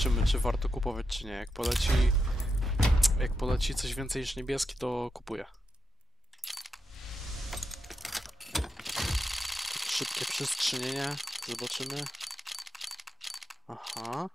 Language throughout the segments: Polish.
zobaczymy, czy warto kupować, czy nie. Jak poleci, jak poleci coś więcej niż niebieski, to kupuję. Szybkie przestrzenienie, zobaczymy. Aha.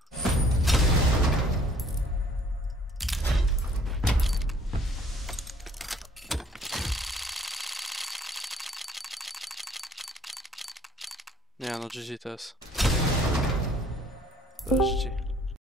Nie no, GG to jest.